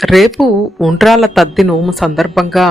రేపు ఉండ్రాల తద్ది నోము సందర్భంగా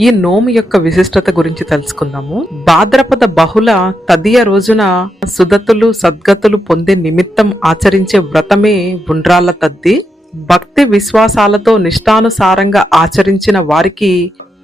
ఈ నోము యొక్క విశిష్టత గురించి తెలుసుకుందాము. భాద్రపద బహుళ తదియ రోజున సుదతులు సద్గతులు పొందే నిమిత్తం ఆచరించే వ్రతమే ఉండ్రాల తద్ది. భక్తి విశ్వాసాలతో నిష్టానుసారంగా ఆచరించిన వారికి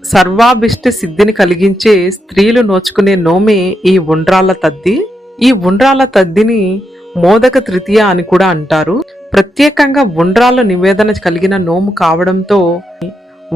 సర్వాభిష్టి సిద్ధిని కలిగించే స్త్రీలు నోచుకునే నోమే ఈ ఉండ్రాల తద్ది. ఈ ఉండ్రాల తద్దిని మోదక తృతీయ అని కూడా అంటారు. ప్రత్యేకంగా ఉండ్రాల నివేదన కలిగిన నోము కావడంతో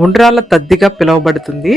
ఉండ్రాల తద్దిగా పిలువబడుతుంది.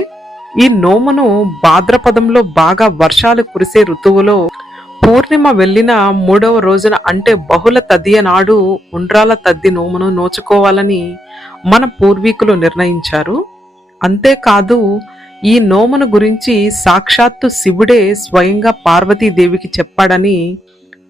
ఈ నోమును భాద్రపదంలో బాగా వర్షాలు కురిసే ఋతువులో పూర్ణిమ వెళ్ళిన మూడవ రోజున అంటే బహుళ తదియ నాడు ఉండ్రాల తద్ది నోమును నోచుకోవాలని మన పూర్వీకులు నిర్ణయించారు. అంతేకాదు ఈ నోమును గురించి సాక్షాత్తు శివుడే స్వయంగా పార్వతీదేవికి చెప్పాడని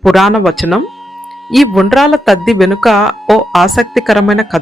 పురాణ వచనం. ఈ ఉండ్రాల తద్ది వెనుక ఓ ఆసక్తికరమైన కథ